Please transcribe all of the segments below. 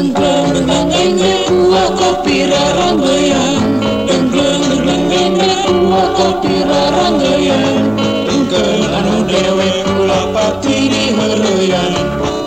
Dengkleng dengkleng enge tua kopi rarang goyang Dengkleng dengkleng enge tua kopi rarang goyang Dengkleng anu dewe kula pati di heroyan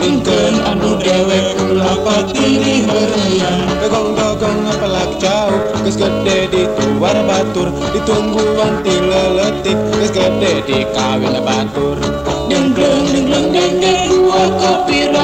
Dengkleng anu dewe kula pati di heroyan Gogong-gogong ngepelak jauh Kes gede dituar batur Ditungguan ti leletik Kes gede dikawin batur Dengkleng dengkleng enge tua kopi rarang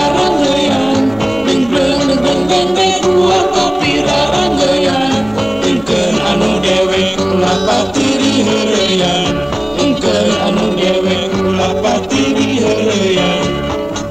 dua kopi rarangean Engken anu dewek dewe lapati diherean Engken anu dewek dewe lapati diherean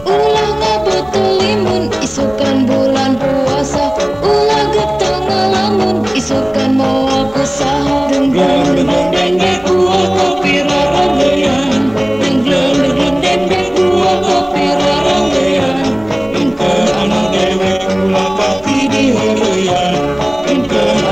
Ulah kabetul limun isukan bulan puasa. Ulah getang ngalamun isukan mau aku sahur Denggan benang